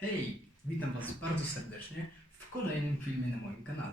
Hej, witam Was bardzo serdecznie w kolejnym filmie na moim kanale.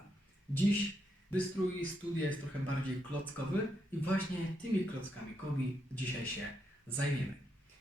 Dziś wystrój studia jest trochę bardziej klockowy i właśnie tymi klockami Kobi dzisiaj się zajmiemy.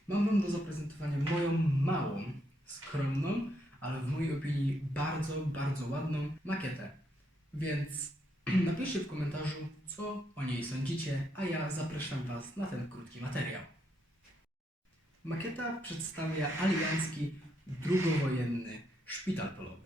Mam Wam do zaprezentowania moją małą, skromną, ale w mojej opinii bardzo, bardzo ładną makietę. Więc napiszcie w komentarzu, co o niej sądzicie, a ja zapraszam Was na ten krótki materiał. Makieta przedstawia aliancki drugowojenny szpital polowy.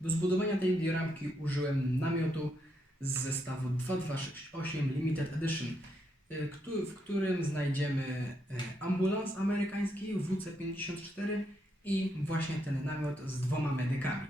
Do zbudowania tej dioramki użyłem namiotu z zestawu 2268 Limited Edition, y, w którym znajdziemy y, ambulans amerykański WC-54 i właśnie ten namiot z dwoma medykami.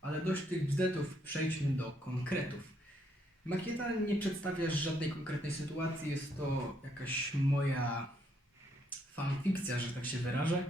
Ale dość tych bzdetów, przejdźmy do konkretów. Makieta nie przedstawia żadnej konkretnej sytuacji, jest to jakaś moja fanfikcja, że tak się wyrażę.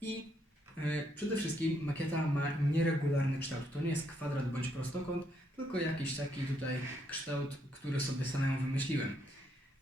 I e, przede wszystkim makieta ma nieregularny kształt. To nie jest kwadrat bądź prostokąt, tylko jakiś taki tutaj kształt, który sobie samemu wymyśliłem.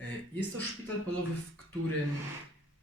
E, jest to szpital polowy, w którym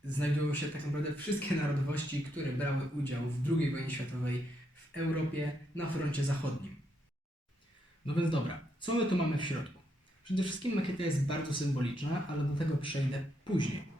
znajdują się tak naprawdę wszystkie narodowości, które brały udział w II wojnie światowej w Europie na froncie zachodnim. No więc dobra, co my tu mamy w środku? Przede wszystkim makieta jest bardzo symboliczna, ale do tego przejdę później.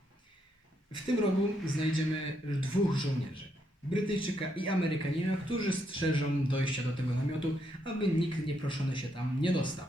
W tym rogu znajdziemy dwóch żołnierzy. Brytyjczyka i Amerykanina, którzy strzeżą dojścia do tego namiotu, aby nikt nieproszony się tam nie dostał.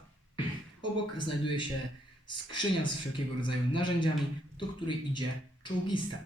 Obok znajduje się skrzynia z wszelkiego rodzaju narzędziami, do której idzie czołgista.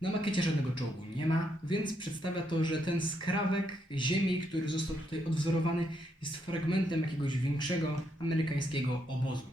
Na makiecie żadnego czołgu nie ma, więc przedstawia to, że ten skrawek ziemi, który został tutaj odwzorowany, jest fragmentem jakiegoś większego amerykańskiego obozu.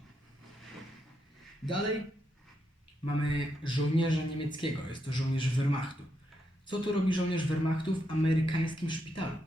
Dalej mamy żołnierza niemieckiego, jest to żołnierz Wehrmachtu. Co tu robi żołnierz Wehrmachtu w amerykańskim szpitalu?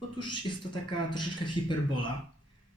Otóż jest to taka troszeczkę hiperbola,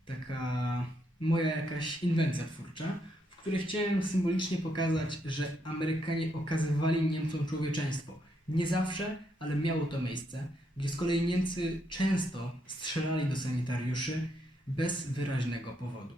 taka moja jakaś inwencja twórcza, w której chciałem symbolicznie pokazać, że Amerykanie okazywali Niemcom człowieczeństwo. Nie zawsze, ale miało to miejsce, gdzie z kolei Niemcy często strzelali do sanitariuszy bez wyraźnego powodu.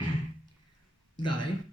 Dalej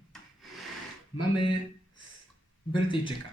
mamy Brytyjczyka.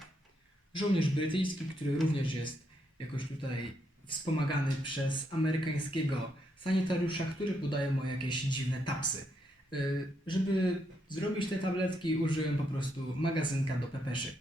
Żołnierz brytyjski, który również jest jakoś tutaj wspomagany przez amerykańskiego sanitariusza, który podaje mu jakieś dziwne tapsy. Y, Żeby zrobić te tabletki, użyłem po prostu magazynka do pepeszy.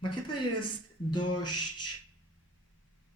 Makieta jest dość.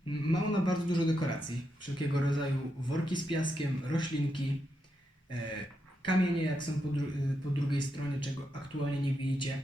Ma ona bardzo dużo dekoracji. Wszelkiego rodzaju worki z piaskiem, roślinki, e, kamienie, jak są po, dru- y, po drugiej stronie, czego aktualnie nie widzicie,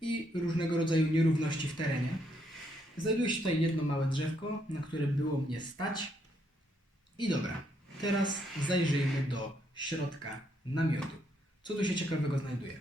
i różnego rodzaju nierówności w terenie. Znajduje się tutaj jedno małe drzewko, na które było mnie stać. I dobra, teraz zajrzyjmy do środka namiotu. Co tu się ciekawego znajduje?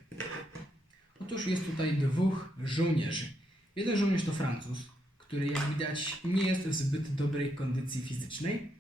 Otóż jest tutaj dwóch żołnierzy. Jeden żołnierz to Francuz, który jak widać nie jest w zbyt dobrej kondycji fizycznej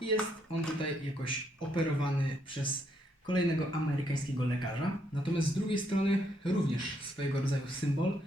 i jest on tutaj jakoś operowany przez kolejnego amerykańskiego lekarza. Natomiast z drugiej strony również swojego rodzaju symbol,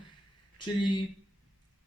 czyli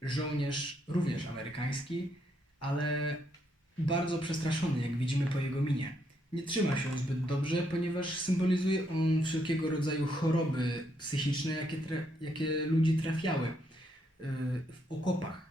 żołnierz również amerykański, ale bardzo przestraszony, jak widzimy po jego minie. Nie trzyma się zbyt dobrze, ponieważ symbolizuje on wszelkiego rodzaju choroby psychiczne, jakie, jakie ludzi trafiały yy, w okopach.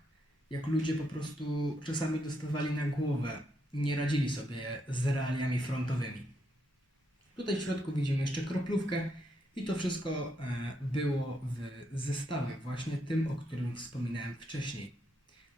Jak ludzie po prostu czasami dostawali na głowę i nie radzili sobie z realiami frontowymi. Tutaj w środku widzimy jeszcze kroplówkę i to wszystko e, było w zestawie, właśnie tym, o którym wspominałem wcześniej.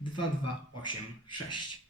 2286.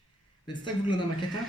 Więc tak wygląda makieta.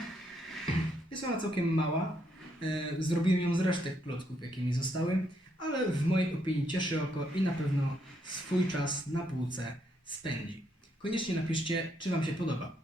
Jest ona całkiem mała. E, Zrobiłem ją z resztek klocków, jakie mi zostały, ale w mojej opinii cieszy oko i na pewno swój czas na półce spędzi. Koniecznie napiszcie, czy Wam się podoba.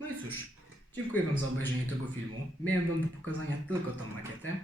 No i cóż, dziękuję Wam za obejrzenie tego filmu. Miałem Wam do pokazania tylko tą makietę.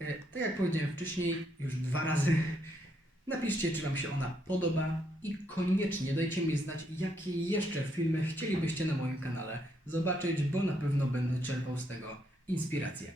E, Tak jak powiedziałem wcześniej, już dwa razy, napiszcie, czy Wam się ona podoba i koniecznie dajcie mi znać, jakie jeszcze filmy chcielibyście na moim kanale zobaczyć, bo na pewno będę czerpał z tego inspirację.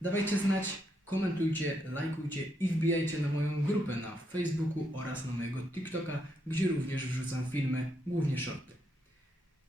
Dawajcie znać, komentujcie, lajkujcie i wbijajcie na moją grupę na Facebooku oraz na mojego TikToka, gdzie również wrzucam filmy, głównie shorty.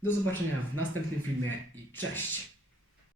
Do zobaczenia w następnym filmie i cześć!